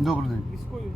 Добрий день. Військові,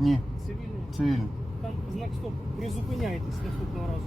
Ні, цивільні. цивільний. Там знак стоп. Призупиняйтесь наступного разу.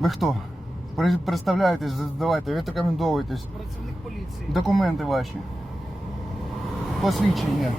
Ви хто? Представляєтесь, давайте, відрекомендовуйтесь. Працівник поліції. Документи ваші. Посвідчення.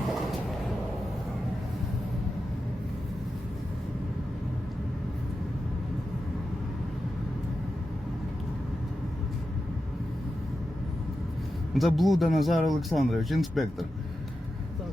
Заблуда Назар Олександрович, інспектор.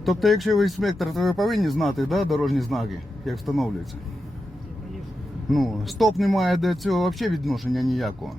Тобто, якщо ви інспектор, то ви повинні знати да, дорожні знаки, як встановлюються. Ну, стоп не має до цього взагалі відношення ніякого.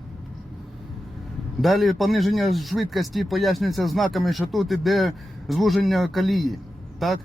Далі пониження швидкості пояснюється знаками, що тут іде звуження колії. Так?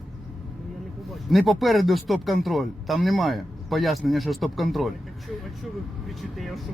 Не попереду стоп-контроль. Там немає пояснення, що стоп-контроль. А що, ви кричите? Я що?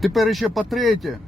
Тепер ще по-третє.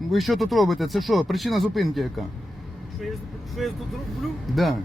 Ви що тут робите? Це що? Причина зупинки яка? Що я, що я тут роблю? Да.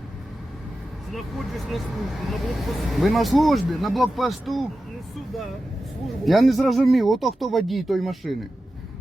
Знаходжусь на службі, на блокпосту. Ви на службі, на блокпосту. Несу, да, службу. Я не зрозумів, ото хто водій тої машини.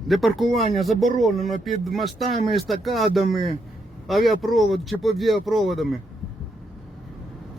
Де паркування заборонено під мостами, естакадами, авіапровод чи авіапроводами.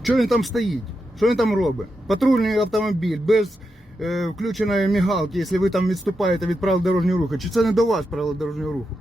Що він там стоїть? Що він там робить? Патрульний автомобіль без е, включеної мігалки, якщо ви там відступаєте від правил дорожнього руху. Чи це не до вас правила дорожнього руху?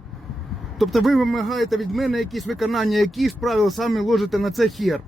Тобто ви вимагаєте від мене якісь виконання, якісь правил самі ложите на це хер.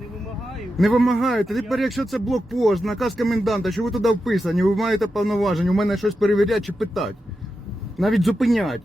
Не вимагаю. Не вимагаєте. Тепер, якщо це блокпост, наказ коменданта, що ви туди вписані, ви маєте повноваження, у мене щось перевіряти чи питати. Навіть зупинять.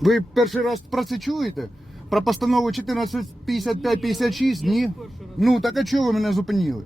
Ви перший раз про це чуєте? Про постанову 1455-56? Ні? Ну, так а чого ви мене зупинили?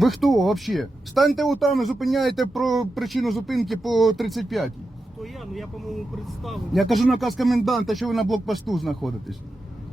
Ви хто взагалі? Станьте отам і зупиняєте про причину зупинки по 35. То я, ну я, по-моєму, представив. Я кажу наказ коменданта, що ви на блокпосту знаходитесь.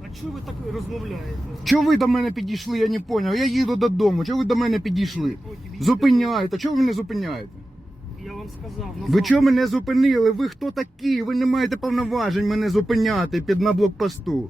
А чого ви так розмовляєте? Чого ви до мене підійшли, я не зрозумів. Я їду додому. Чого ви до мене підійшли? Зупиняєте. Чого ви мене зупиняєте? Я вам сказав. Ви назвав. чого мене зупинили? Ви хто такі? Ви не маєте повноважень мене зупиняти під на блокпосту.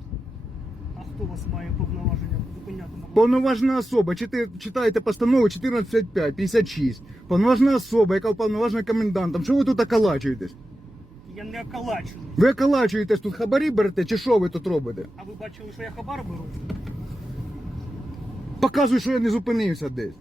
А хто вас має повноваження блокпосту? Повноважна особа. Читаєте постанову 1455, 56. Повноважна особа, яка уповноважена комендантом. Чого ви тут околачуєтесь? Я не окалачений. Ви околачуєтесь тут хабарі берете, чи що ви тут робите? А ви бачили, що я хабар беру? Показуй, що я не зупинився десь.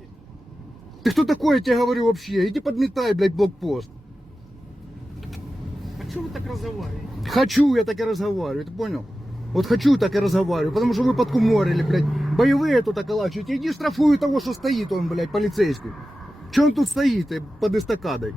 Ти хто такий, я тебе говорю взагалі? Іди підмітай, блядь, блокпост. А чого ви так розговорюєте? Хочу я так и разговариваю, ты понял? Вот хочу так и разговариваю, потому что вы подкуморили, блядь. Боевые тут околачиваете. Иди штрафуй того, что стоит он, блядь, полицейский. Че он тут стоит э, под эстакадой?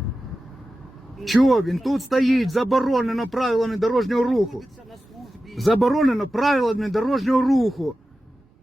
Чого він тут стоїть? Заборонено правилами дорожнього руху. Знаходиться на службі. Заборонено правилами дорожнього руху.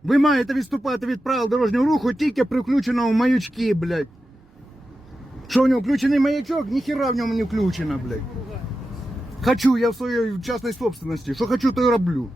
Ви маєте відступати від правил дорожнього руху тільки при включеному маячки, блядь. Що в нього включений маячок? Ніхіра в ньому не включено, блядь. Ви ругаєтесь. Хочу, я в своей частной собственности. Что хочу, то и роблю.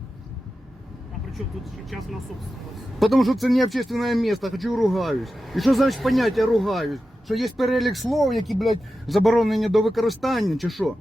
А тут ще частна собственность? Потому что це не общественное место, хочу ругаюсь. І що значить поняття ругаюсь? Що є перелік слов, які, блядь, заборонені до використання, чи що?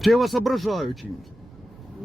Чи я вас ображаю чимось?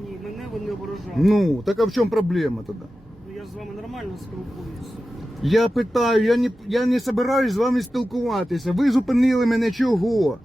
Ні, мене ви не ображаєте. Ну, так а в чому проблема тоді? Ну я ж з вами нормально спілкуюся. Я питаю, я не, я не собираюсь з вами спілкуватися. Ви зупинили мене чого?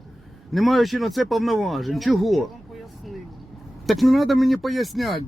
Не маючи на це повноважень. Я Чого? Вам, я вам пояснив. Так не треба мені поясняти.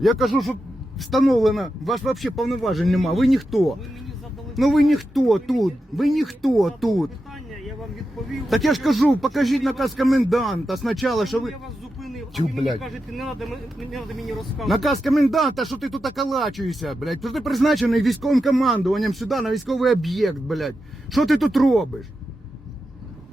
Я кажу, що встановлено, ваш взагалі повноважень нема. Ви ніхто. Ви мені задали Ну ви ніхто тут. Ви ніхто тут. Питання, я вам відповів. Так я ж кажу, покажіть наказ коменданта спочатку, що ви. Я вас зупинив, Тю, а ви мені блядь. кажете, не треба, не треба мені розказувати. Наказ коменданта, що ти тут околачуєшся, блядь. Ти призначений військовим командуванням сюди на військовий об'єкт, блядь. Що ти тут робиш?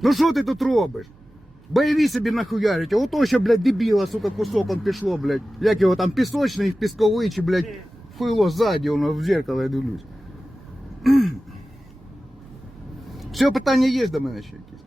Ну що ти тут робиш? Бойові собі нахуярить, а ото ще, блядь, дебіла, сука, кусок он пішло, блядь. Як його там, пісочний, пісковий, чи, блядь, Де? фило ззаді, воно в зеркало я дивлюсь. Все, питання є до мене ще якісь?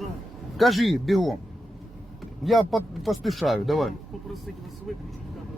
Да. Кажи, бігом. Я по- поспішаю, давай. Попросить вас виключити камеру.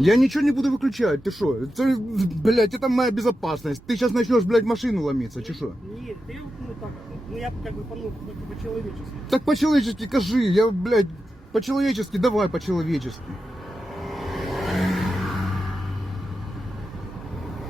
Я ничего не буду выключать, ты что? Это, блядь, это моя безопасность. Ты сейчас начнешь, блядь, машину ломиться, чи что? Ні, ти ну так, ну я как бы ну, по-человечески. Так по-человечески кажи, я, блядь, по-человечески, давай по-человечески.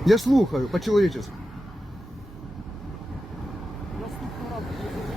Я слухаю, по-человечески. Наступного разу,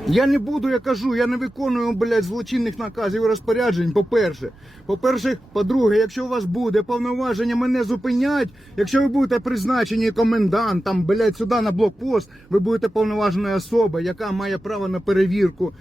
Я не буду, я кажу, я не виконую, блядь, злочинних наказів і розпоряджень, по-перше. По-перше, по-друге, якщо у вас буде повноваження мене зупинять, якщо ви будете призначені комендантом, блядь, сюди на блокпост, ви будете повноваженою особою, яка має право на перевірку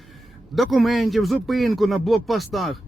документів, зупинку на блокпостах.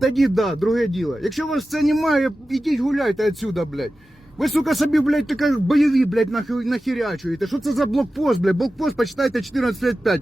Тоді да, друге діло. Якщо у вас це немає, ідіть гуляйте отсюда, блядь. Ви, сука, собі, блядь, таке бойові, блядь, нахи- нахірячуєте. Що це за блокпост, блядь? Блокпост, почитайте 14.5.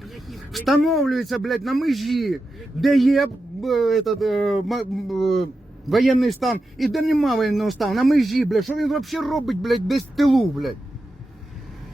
Встановлюється, блядь, на межі, де є б, этот, е, ма- м, е, воєнний стан і де нема воєнного стану. На межі, блядь. Що він взагалі робить, блядь, десь в тилу, блядь?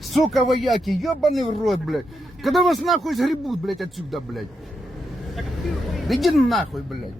Сука, вояки, ебаный в рот, блядь. Когда вас нахуй сгребут, блядь, отсюда, блядь. Так, а ты Да иди нахуй, блядь.